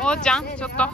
おーちゃんちょっと。